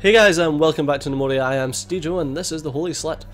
Hey guys and welcome back to Gnomoria, I am Steejo and this is the Holy Slit.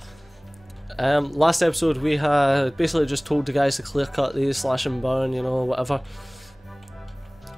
Um, last episode we had basically just told the guys to clear cut these, slash and burn, you know, whatever.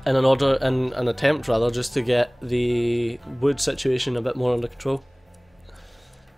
In an order, in an attempt rather, just to get the wood situation a bit more under control.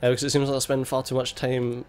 Uh, because it seems like I spend far too much time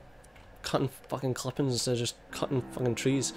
cutting fucking clippings instead of just cutting fucking trees.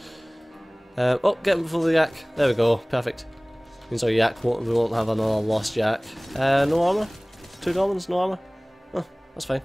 Uh, oh, get him before the yak. There we go, perfect. Means our yak won't, we won't have another lost yak. Uh, no armour? Two goblins, no armour? Oh, that's fine.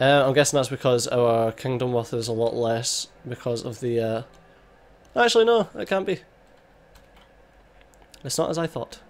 Uh, I'm guessing that's because our kingdom worth is a lot less because of the... Uh... Actually no, it can't be. It's not as I thought.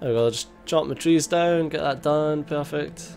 There we go, just chop my trees down, get that done, perfect.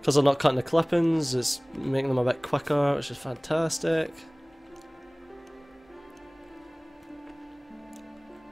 Because I'm not cutting the clippings, it's making them a bit quicker, which is fantastic.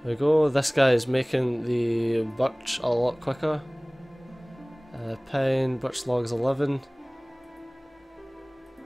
We go, this guy is making the birch a lot quicker. Uh, pine, birch logs 11.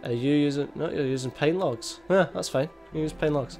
Are you using, no you're using pine logs. Yeah, that's fine, you use pine logs.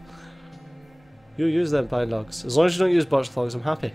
You use them pine logs. As long as you don't use birch logs, I'm happy.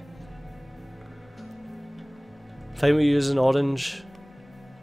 Fine with using orange,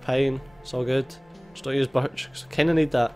pine, it's all good. Just don't use birch, because I kinda need that.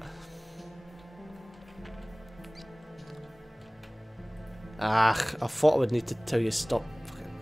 Ah, I thought I would need to tell you stop.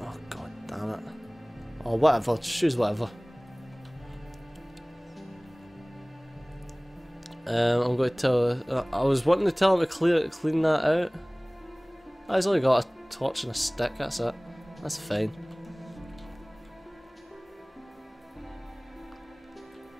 Oh god damn it. Oh whatever, choose whatever. Um, I'm going to tell. Uh, I was wanting to tell him to clear clean that out. Oh, he's only got a torch and a stick. That's it. That's fine.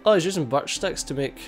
Oh, he's using birch sticks to make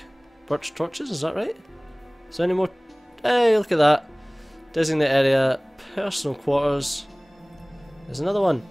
birch torches. Is that right? Is there any more? Hey, look at that. Designate area, personal quarters. There's another one.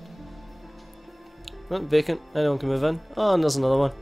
Not vacant, anyone can move in. Oh, and there's another one.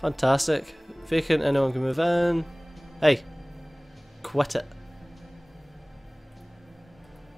Fantastic. Vacant, anyone can move in. Hey, quit it.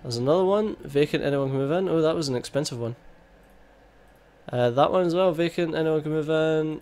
There's another one. Vacant, anyone can move in. Oh, that was an expensive one. Uh, that one as well. Vacant, anyone can move in.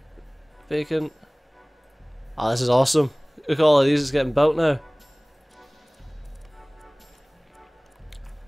Vacant. Ah, oh, this is awesome. Look at all of these, it's getting built now.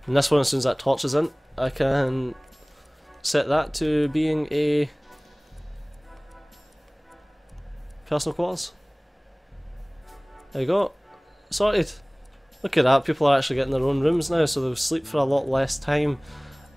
And this one, as soon as that torch is in, I can set that to being a personal quarters. There you go. Sorted. Look at that, people are actually getting their own rooms now, so they'll sleep for a lot less time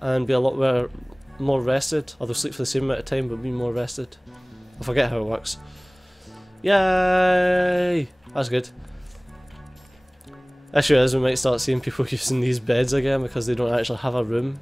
and be a lot more, more rested. Or they'll sleep for the same amount of time but be more rested. I forget how it works. Yay! That's good. Issue is we might start seeing people using these beds again because they don't actually have a room.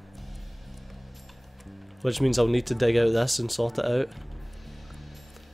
Which means I'll need to dig out this and sort it out.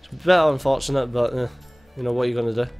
It's a bit unfortunate, but eh, you know what you're going to do.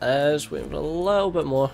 Uh, just waiting for a little bit more.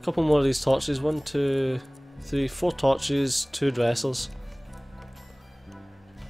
A couple more of these torches. One, two, three, four torches, two dressers.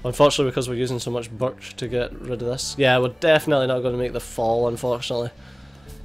Unfortunately, because we're using so much birch to get rid of this. Yeah, we're definitely not going to make the fall, unfortunately.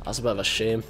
That's a bit of a shame.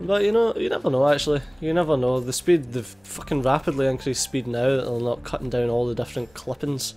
But you know, you never know actually. You never know. The speed, the fucking rapidly increased speed now that they're not cutting down all the different clippings.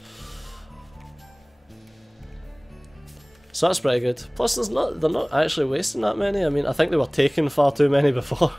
So that's pretty good. Plus, there's not they're not actually wasting that many. I mean, I think they were taking far too many before.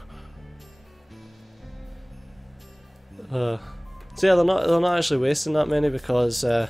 Uh, so yeah, they're not they're not actually wasting that many because uh,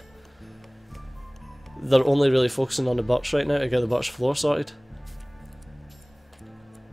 they're only really focusing on the birch right now to get the birch floor sorted.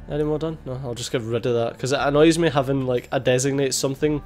Any more done? No, I'll just get rid of that because it annoys me having like a designate something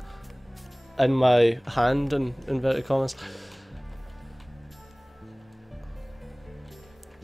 in my hand in inverted commas.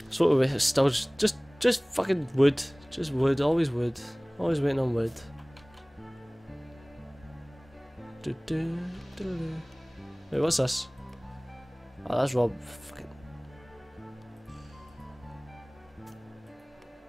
So we still just, just just fucking wood, just wood, always wood, always waiting on wood. Wait, what's this? Oh, that's Rob.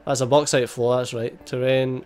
That's a bauxite floor, that's right. Terrain.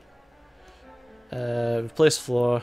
Uh, replace floor.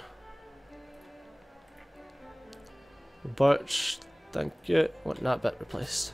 Birch. Thank you. Want that bit replaced.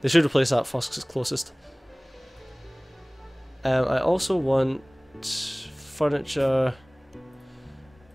They should replace that first because it's closest. Um, I also want furniture.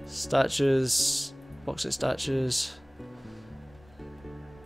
Statues, bauxite statues.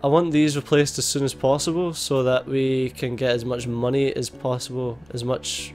I want these replaced as soon as possible so that we can get as much money as possible, as much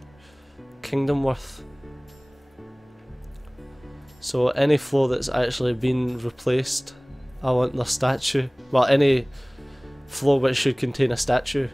kingdom worth. So any floor that's actually been replaced, I want the statue. Well, any floor which should contain a statue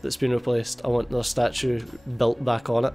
that's been replaced, I want the statue built back on it.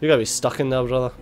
You gotta be stuck in there, brother.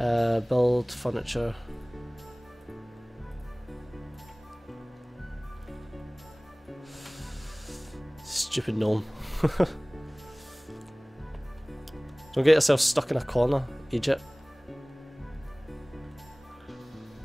Uh, build furniture. Stupid gnome. Don't get yourself stuck in a corner, Egypt.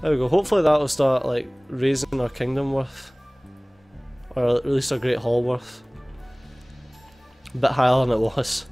There we go. Hopefully that will start like raising our kingdom worth. Or at least our Great Hall worth. A bit higher than it was.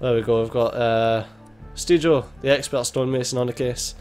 There we go, we've got uh, Steejo, the expert stonemason on the case.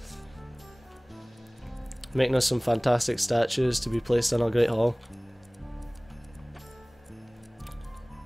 Making us some fantastic statues to be placed in our Great Hall.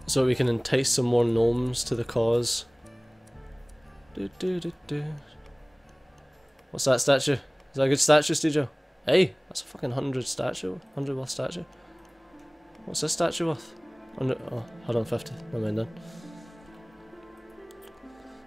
So we can entice some more gnomes to the cause. Do, do, do, do. What's that statue? Is that a good statue, Steejo? Hey, that's a fucking 100 statue. 100 worth statue. What's this statue worth? 100, oh, 150. Never mind then.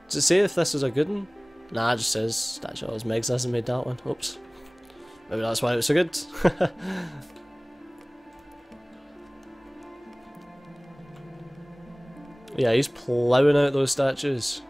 Does it say if this is a good one? Nah, it just says statue. Megs hasn't made that one. Oops. Maybe that's why it was so good. yeah, he's ploughing out those statues.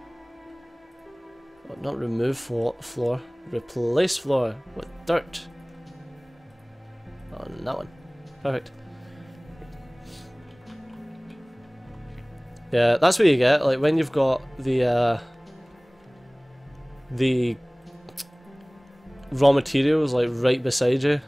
Oh, not remove floor, floor. Replace floor with dirt. On that one. Perfect. Yeah, that's what you get. Like when you've got the uh, the raw materials like right beside you,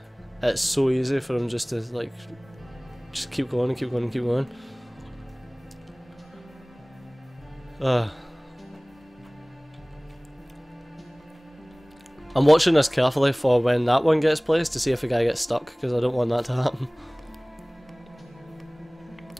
it's so easy for them just to like just keep going and keep going and keep going. Uh, I'm watching this carefully for when that one gets placed to see if a guy gets stuck because I don't want that to happen.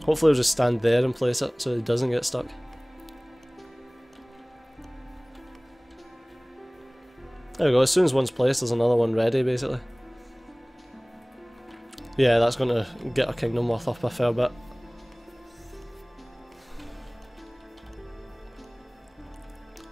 Hopefully he'll just stand there and place it so it doesn't get stuck. There we go, as soon as one's placed there's another one ready basically. Yeah, that's going to get our kingdom worth up a fair bit.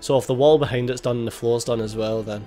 So if the wall behind it's done and the floor's done as well then...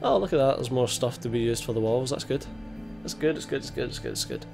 Oh look at that, there's more stuff to be used for the walls, that's good. That's good, it's good, it's good, it's good, it's good.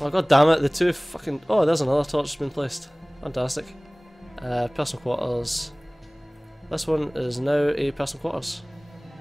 Oh god damn it, the two fucking... Oh, there's another torch that's been placed. Fantastic. Uh, personal quarters. This one is now a personal quarters.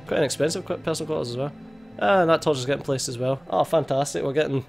Quite an expensive personal quarters as well. Ah, and that torch is getting placed as well. Oh, fantastic. We're getting...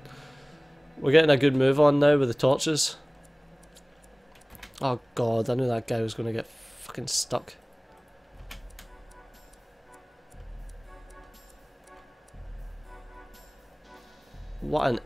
We're getting a good move on now with the torches. Oh god, I knew that guy was going to get fucking stuck. What an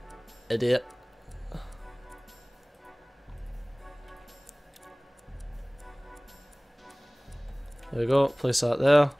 idiot. There we go, place that there.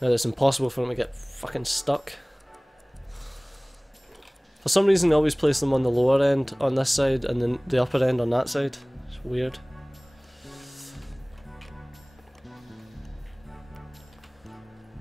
Now it's impossible for them to get fucking stuck. For some reason they always place them on the lower end on this side and then the upper end on that side. It's weird.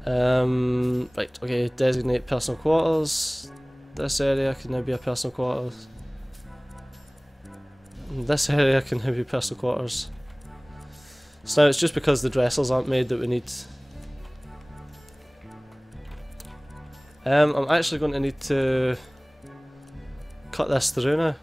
Um, right, okay, designate personal quarters. This area can now be a personal quarters. This area can now be personal quarters. So now it's just because the dressels aren't made that we need... Um, I'm actually going to need to cut this through now.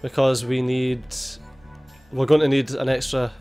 Because we need... We're going to need an extra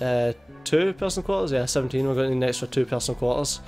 uh, two personal quarters? Yeah, 17. We're going to need an extra two personal quarters.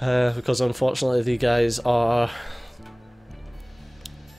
Uh, because unfortunately the guys are...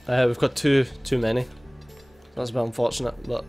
Uh, we've got too too many. That's a bit unfortunate, but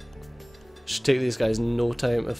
should take these guys no time to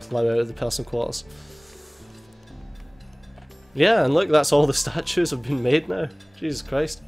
plow out of the person quarters. Yeah, and look, that's all the statues have been made now. Jesus Christ.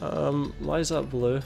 Um, why is that blue?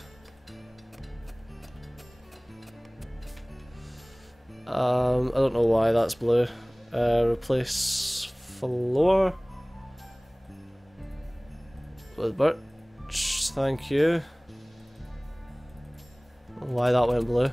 Um, I don't know why that's blue. Uh, replace floor with birch, thank you. why that went blue.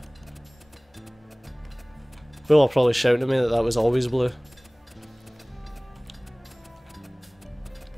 People are probably shouting at me that that was always blue.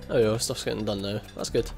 Oh yeah, stuff's getting done now. That's good.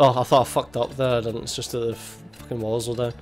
Oh, I thought I fucked up there, I didn't. It's just that the fucking walls were down.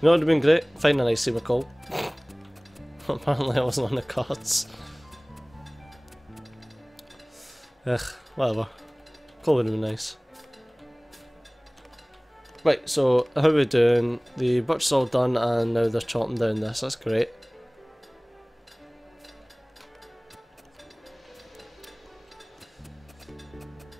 You know what would have been great? Find an icy McCall. Apparently I wasn't on the cards. Ugh, whatever. Call would have been nice. Right, so how are we doing? The butcher's all done and now they're chopping down this, that's great.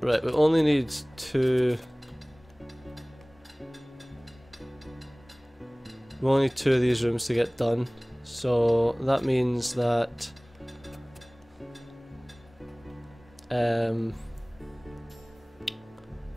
Right, we only need two... We only need two of these rooms to get done. So that means that... Um,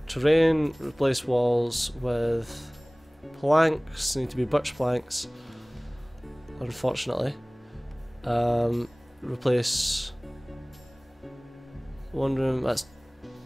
terrain, replace walls with planks, need to be birch planks, unfortunately. Um, replace one room, that's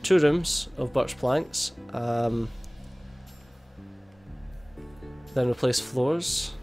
two rooms of birch planks. Um, then replace floors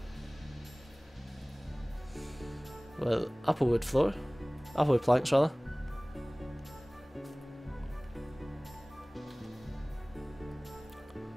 with applewood floor, applewood planks rather.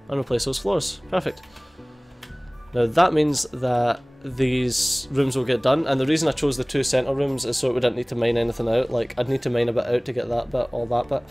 And replace those floors. Perfect. Now that means that these rooms will get done, and the reason I chose the two centre rooms is so we didn't need to mine anything out. Like, I'd need to mine a bit out to get that bit, all that bit.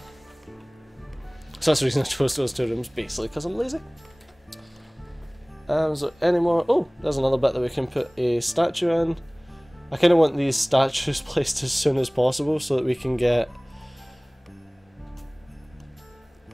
So that's the reason I chose those two rooms, basically, because I'm lazy. Um, so any more? Oh, there's another bit that we can put a statue in. I kind of want these statues placed as soon as possible so that we can get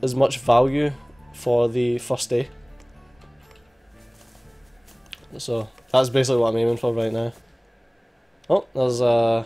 as much value for the first day. So that's basically what I'm aiming for right now. Oh, there's a,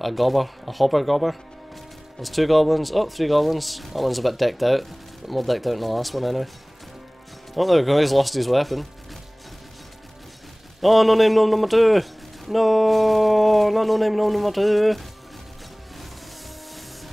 a gobber, a hopper gobber. There's two goblins. Oh, three goblins. That one's a bit decked out. Bit more decked out than the last one anyway. Oh, there we go. He's lost his weapon. Oh, no name, no number two. No, not no name, no number two.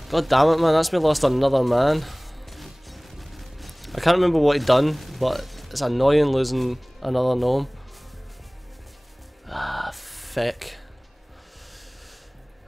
God damn it, man. That's me lost another man. I can't remember what he'd done, but it's annoying losing another gnome. Ah, feck.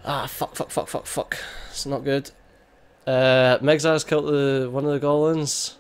Ah, fuck, fuck, fuck, fuck, fuck. It's not good. Uh, Megzar's killed the, one of the goblins.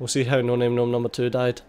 We'll see how No Name Gnome number 2 died.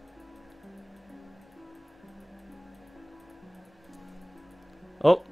Oh.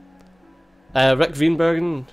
Uh, Rick Veenbergen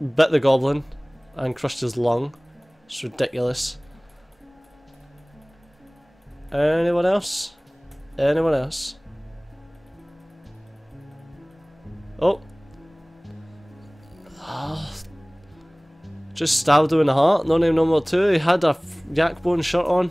bit the goblin and crushed his lung. It's ridiculous. Anyone else? Anyone else? Oh. Oh. Just stabbed him in the heart. No name number two. He had a yak bone shirt on.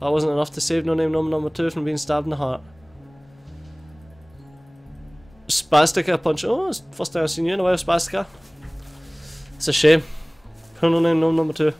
That wasn't enough to save no name no number two from being stabbed in the heart. Spastica punch. Oh, it's first time I've seen you in a while, Spastica. It's a shame. No name no number two.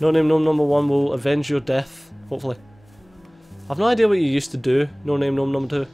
No name no number one will avenge your death, hopefully. I've no idea what you used to do, no name no number two.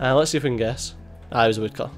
Uh, let's see if we can guess. Ah, it was a woodcut.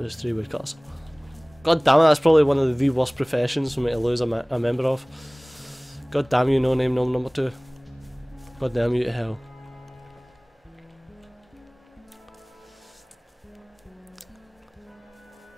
There's three woodcuts. God damn it, that's probably one of the worst professions for me to lose a, a member of. God damn you, no name, no number two. God damn you to hell.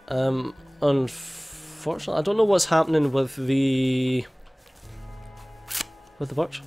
Um, unfortunately, I don't know what's happening with the with the birch.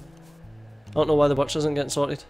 I don't know why the birch isn't getting sorted.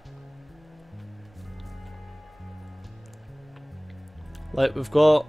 Like we've got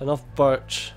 enough birch.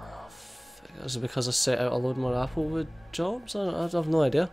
Oh, Is it because I set out a load more applewood jobs? I, I have no idea.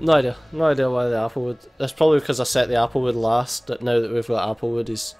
No idea. No idea why the applewood. It's probably because I set the applewood last. That now that we've got applewood, he's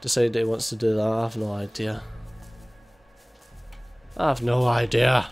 decided he wants to do that. I have no idea. I have no idea.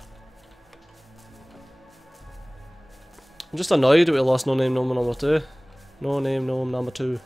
I'm just annoyed that we lost no name gnome number two. No name no number two.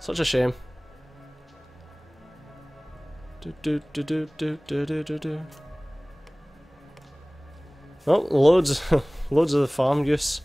Such a shame. Do do do do do do do do do. Oh, loads, loads of the farm use.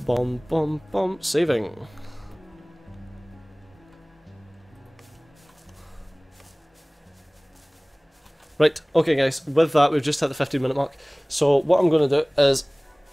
Bomb, bomb, bomb, saving. Right, okay guys, with that we've just hit the 15 minute mark. So what I'm going to do is,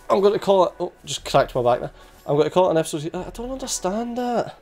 I'm going to call it, oh, just cracked my back there. I'm going to call it an episode, I don't understand that.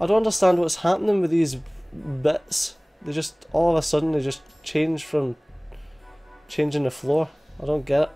I don't understand what's happening with these bits. They just, all of a sudden, they just change from changing the floor. I don't get it.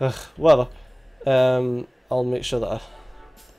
Ugh, whatever. Um, I'll make sure that I,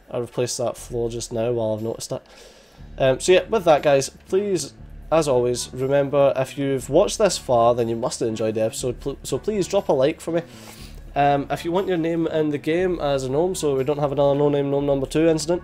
I replace that floor just now while I've noticed it. Um, so yeah, with that guys, please as always, remember if you've watched this far, then you must have enjoyed the episode. So please drop a like for me. Um, if you want your name in the game as a gnome, so we don't have another no name gnome number two incident,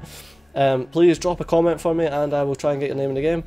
um, please drop a comment for me, and I will try and get your name in the game.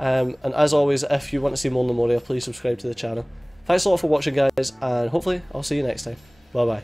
Um, and as always, if you want to see more Gnomoria, please subscribe to the channel. Thanks a lot for watching, guys, and hopefully I'll see you next time. Bye bye.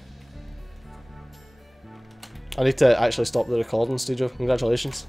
I need to actually stop the recording, Studio. Congratulations.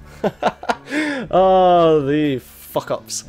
oh, the fuck ups.